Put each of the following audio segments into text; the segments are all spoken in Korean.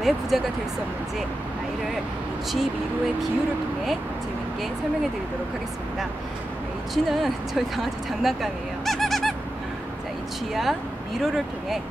왜 부자가 될 수 없는지 아, 이를 이쥐 미로의 비유를 통해 재밌게 설명해 드리도록 하겠습니다. 네, 이 쥐는 저희 강아지 장난감이에요. 자, 이 쥐와 미로를 통해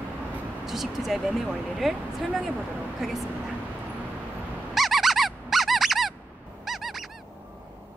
주식 투자의 매매 원리를 설명해 보도록 하겠습니다.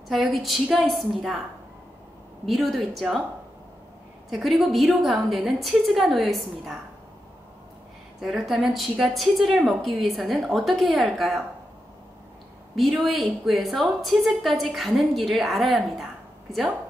자, 여기 쥐가 있습니다. 미로도 있죠. 자, 그리고 미로 가운데는 치즈가 놓여 있습니다. 자, 그렇다면 쥐가 치즈를 먹기 위해서는 어떻게 해야 할까요? 미로의 입구에서 치즈까지 가는 길을 알아야 합니다. 그죠?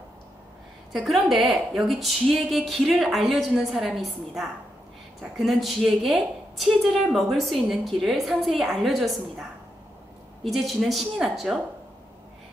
자, 그런데 여기 쥐에게 길을 알려주는 사람이 있습니다. 자, 그는 쥐에게 치즈를 먹을 수 있는 길을 상세히 알려주었습니다. 이제 쥐는 신이 났죠?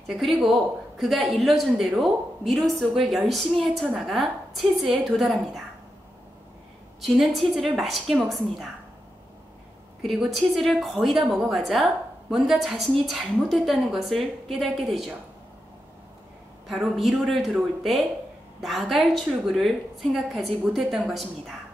자, 그리고 그가 일러준 대로 미로 속을 열심히 헤쳐나가 치즈에 도달합니다. 쥐는 치즈를 맛있게 먹습니다. 그리고 치즈를 거의 다 먹어가자 뭔가 자신이 잘못했다는 것을 깨닫게 되죠. 바로 미로를 들어올 때 나갈 출구를 생각하지 못했던 것입니다.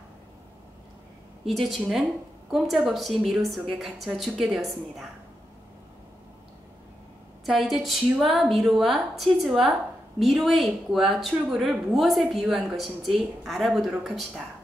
이제 쥐는 꼼짝없이 미로 속에 갇혀 죽게 되었습니다. 자, 이제 쥐와 미로와 치즈와 미로의 입구와 출구를 무엇에 비유한 것인지 알아보도록 합시다.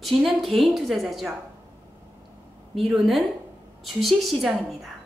쥐는 개인 투자자죠. 미로는 주식 시장입니다.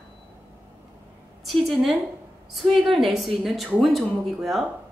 치즈는 수익을 낼 수 있는 좋은 종목이고요.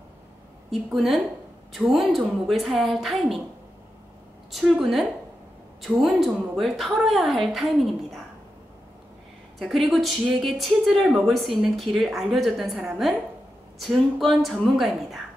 입구는 좋은 종목을 사야 할 타이밍. 출구는 좋은 종목을 털어야 할 타이밍입니다. 자, 그리고 쥐에게 치즈를 먹을 수 있는 길을 알려줬던 사람은 증권 전문가입니다.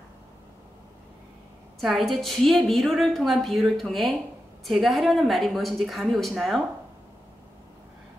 자, 이제 쥐의 미로를 통한 비유를 통해 제가 하려는 말이 무엇인지 감이 오시나요?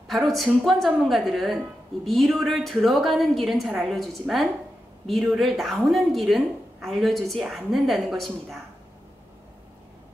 바로 증권 전문가들은 미로를 들어가는 길은 잘 알려주지만 미로를 나오는 길은 알려주지 않는다는 것입니다.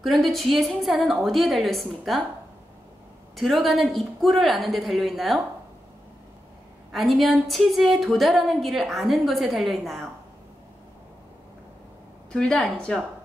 그런데 쥐의 생사는 어디에 달려 있습니까? 들어가는 입구를 아는 데 달려 있나요? 아니면 치즈에 도달하는 길을 아는 것에 달려있나요? 둘 다 아니죠.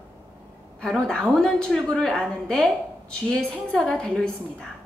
바로 나오는 출구를 아는데 쥐의 생사가 달려있습니다.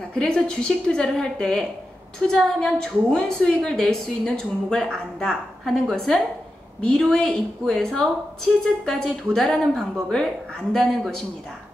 자, 그래서 주식 투자를 할 때 투자하면 좋은 수익을 낼 수 있는 종목을 안다 하는 것은 미로의 입구에서 치즈까지 도달하는 방법을 안다는 것입니다.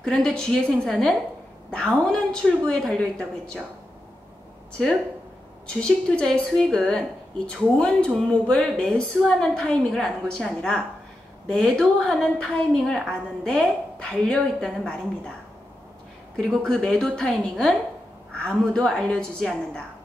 그런데 쥐의 생사는 나오는 출구에 달려 있다고 했죠. 즉, 주식 투자의 수익은 이 좋은 종목을 매수하는 타이밍을 아는 것이 아니라 매도하는 타이밍을 아는데 달려 있다는 말입니다. 그리고 그 매도 타이밍은 아무도 알려주지 않는다.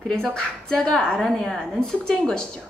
그래서 각자가 알아내야 하는 숙제인 것이죠.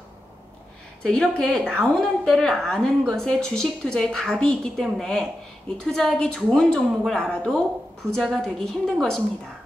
자, 이렇게 나오는 때를 아는 것에 주식 투자에 답이 있기 때문에 투자하기 좋은 종목을 알아도 부자가 되기 힘든 것입니다.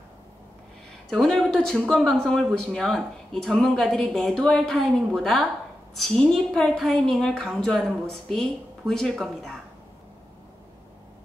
자, 오늘부터 증권 방송을 보시면 이 전문가들이 매도할 타이밍보다 진입할 타이밍을 강조하는 모습이 보이실 겁니다.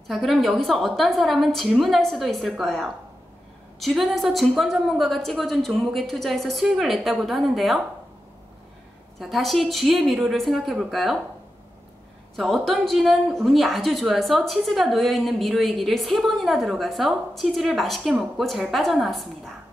자, 그럼 여기서 어떤 사람은 질문할 수도 있을 거예요. 주변에서 증권 전문가가 찍어준 종목에 투자해서 수익을 냈다고도 하는데요. 자, 다시 쥐의 미로를 생각해 볼까요? 자, 어떤 쥐는 운이 아주 좋아서 치즈가 놓여있는 미로의 길을 세 번이나 들어가서 치즈를 맛있게 먹고 잘 빠져나왔습니다.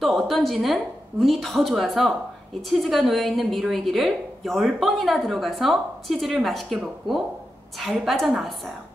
또 어떤 쥐는 운이 더 좋아서 치즈가 놓여있는 미로의 길을 10번이나 들어가서 치즈를 맛있게 먹고 잘 빠져나왔어요.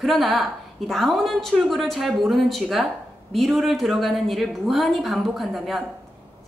자, 그러나 나오는 출구를 잘 모르는 쥐가 미로를 들어가는 일을 무한히 반복한다면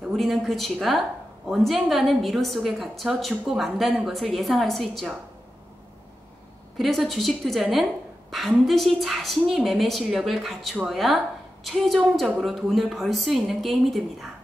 자, 우리는 그 쥐가 언젠가는 미로 속에 갇혀 죽고 만다는 것을 예상할 수 있죠. 그래서 주식 투자는 반드시 자신이 매매 실력을 갖추어야 최종적으로 돈을 벌 수 있는 게임이 됩니다.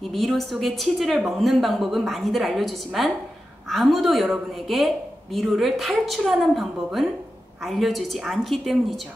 이 미로 속에 치즈를 먹는 방법은 많이들 알려주지만 아무도 여러분에게 미로를 탈출하는 방법은 알려주지 않기 때문이죠.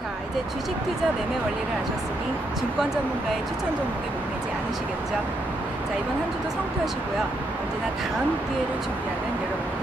자, 이제 주식 투자 매매 원리를 아셨으니 증권 전문가의 추천 종목에 목매지 않으시겠죠? 자, 이번 한 주도 성투하시고요. 언제나 다음 기회를 준비하는 여러분